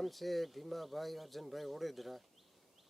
નામ છે ભીમાભાઈ અર્જનભાઈ ઓડેદરા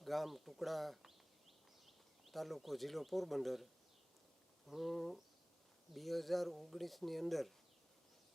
ગામ ટુકડા, તાલુકો જિલ્લો પોરબંદર. હું બે હજાર ઓગણીસની અંદર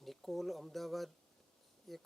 નિકોલ અમદાવાદ એક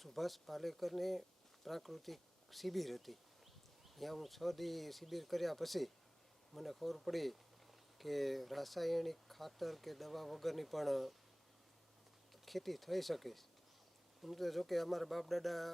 સુભાષ પાલેકરની પ્રાકૃતિક શિબિર હતી. ત્યાં હું છ દી શિબિર કર્યા પછી મને ખબર પડી કે રાસાયણિક ખાતર કે દવા વગરની પણ ખેતી થઈ શકે. હું તો જોકે અમારા બાપ દાદા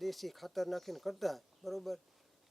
દેશી ખાતર નાખીને કરતા બરાબર?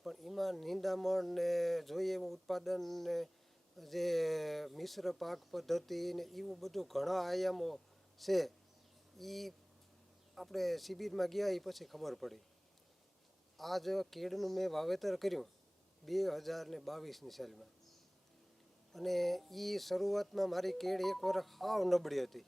પણ એમાં નિંદામણ ને જોઈએ એવું ઉત્પાદન ને જે મિશ્ર પાક પદ્ધતિ ને એવું બધું ઘણા આયામો છે એ આપણે શિબિરમાં ગયા એ પછી ખબર પડી. આ જો કેળનું મેં વાવેતર કર્યું બે હજાર ને બાવીસની સાલમાં. અને એ શરૂઆતમાં મારી કેળ એક વર્ષ હાવ નબળી હતી.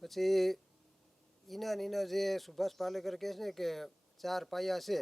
પછી ઈના નીના જે સુભાષ પાલેકર કહે છે ને કે ચાર પાયા છે.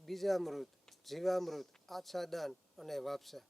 બીજામૃત, જીવામૃત, આચ્છાદાન અને વાપસા.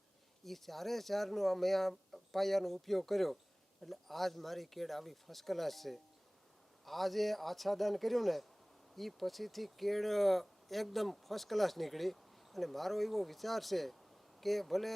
એ ચારે ચારનો આ પાયાનો ઉપયોગ કર્યો. એટલે આજ મારી કેળ આવી ફર્સ્ટ ક્લાસ છે. આ જે આચ્છાદન કર્યું ને એ પછીથી કેળ એકદમ ફર્સ્ટ ક્લાસ નીકળી. અને મારો એવો વિચાર છે કે ભલે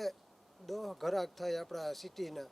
દહ ઘરાક થાય આપણા સિટીના,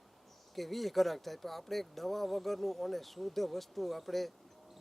કે વીસ ઘરાક થાય, પણ આપણે દવા વગરનું અને શુદ્ધ વસ્તુ આપણે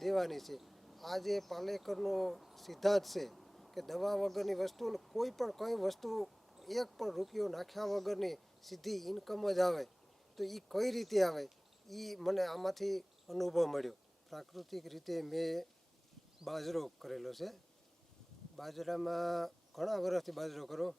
દેવાની છે. આ જે પાલેકરનો સિદ્ધાંત છે કે દવા વગરની વસ્તુ કોઈ પણ કઈ વસ્તુ એક પણ રૂપિયો નાખ્યા વગરની સીધી ઇન્કમ જ આવે, તો એ કઈ રીતે આવે? એ મને આમાંથી અનુભવ મળ્યો. પ્રાકૃતિક રીતે મેં બાજરો કરેલો છે. બાજરામાં ઘણા વર્ષથી બાજરો કરો,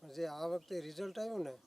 પણ જે આ વખતે રિઝલ્ટ આવ્યું ને,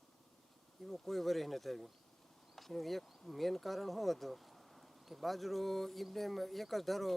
એવું કોઈ વર્ષ નથી આવ્યું. એનું એક મેન કારણ શું હતું? કે બાજરો એમને એમ એક જ ધારો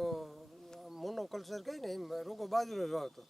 મોનોકલ્ચર કહે ને એમ રોગો બાજરો જ વાવતો.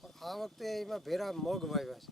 પણ આ વખતે એમાં ભેરા મગ વાવ્યા છે.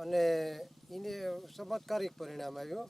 અને એને ચમત્કારિક પરિણામ આવ્યું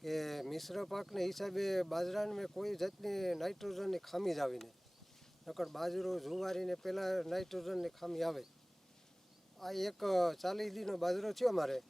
કે મિશ્ર પાકને હિસાબે બાજરાને મેં કોઈ જાતની નાઇટ્રોજનની ખામી જ આવી નહીં. નકર બાજરો જુવારીને પહેલાં નાઇટ્રોજનની ખામી આવે. આ એક ચાલીસ દીનો બાજરો થયો મારે.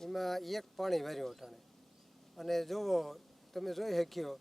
એમાં એક પાણી વાર્યું અને જુઓ તમે જોઈ શક્યો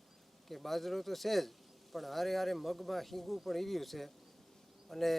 કે બાજરો તો છે જ, પણ હારે હારે મગમાં હિંગું પણ એવ્યું છે. અને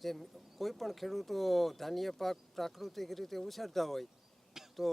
જે કોઈ પણ ખેડૂતો ધાન્ય પાક પ્રાકૃતિક રીતે ઉછેરતા હોય, તો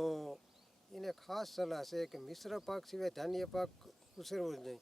એને ખાસ સલાહ છે કે મિશ્ર પાક સિવાય ધાન્ય પાક ઉછેરવો જ નહીં.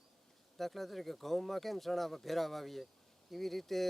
દાખલા તરીકે ઘઉંમાં કેમ ચણા ભેરા વાવીએ એવી રીતે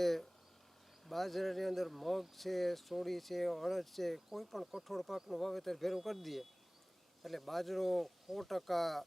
બાજરાની અંદર મગ છે, સોડી છે, અડદ છે, કોઈ પણ કઠોળ પાકનું વાવેતર ભેરું કરી દઈએ. એટલે બાજરો સો ટકા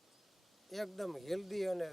એકદમ હેલ્ધી અને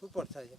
સુપર થાય છે.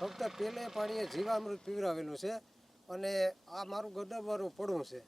ફક્ત પહેલે પાણીએ જીવામૃત પીવરાવેલું છે અને આ મારું ગદબવાળું પડવું છે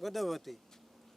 ગદબ હતી.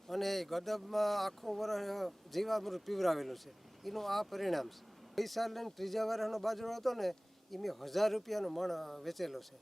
અને ગદબમાં આખું વર્ષ જીવામૃત પીવરાવેલું છે. એનું આ પરિણામ છે. પૈસા લઈને ત્રીજા વર્ષનો બાજરો હતો ને એ મેં હજાર રૂપિયાનો મણ વેચેલો છે.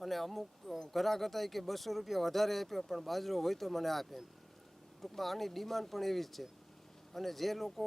અને અમુક ઘરાક હતા કે બસો રૂપિયા વધારે આપ્યો, પણ બાજરો હોય તો મને આપે એમ. ટૂંકમાં આની ડિમાન્ડ પણ એવી જ છે. અને જે લોકો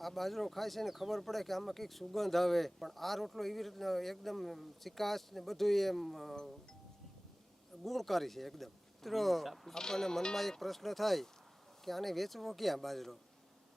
આ બાજરો ખાય છે ને ખબર પડે કે આમાં કંઈક સુગંધ આવે. પણ આ રોટલો એવી રીતના એકદમ ચિકાસ ને બધું એમ ગુણકારી છે એકદમ. મિત્રો, આપણને મનમાં એક પ્રશ્ન થાય કે આને વેચવો ક્યાં બાજરો?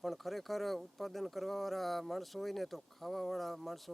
પણ ખરેખર ઉત્પાદન કરવાવાળા માણસો હોય ને તો ખાવાવાળા માણસો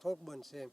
થોક બનશે એમ.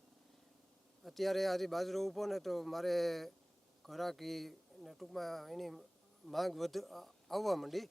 અત્યારે આજે બાજરો ઊભો ને તો મારે ઘરાકી ને ટૂંકમાં એની માંગ વધ, આવવા માંડી.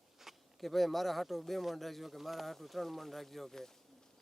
કે ભાઈ મારા હાટું બે મણ રાખજો કે મારા હાટું ત્રણ મણ રાખજો કે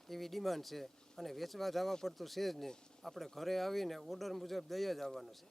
એવી ડિમાન્ડ છે. અને વેચવા જવા પડતું છે જ નહીં. આપણે ઘરે આવીને ઓર્ડર મુજબ દઈ જ આવવાનું છે.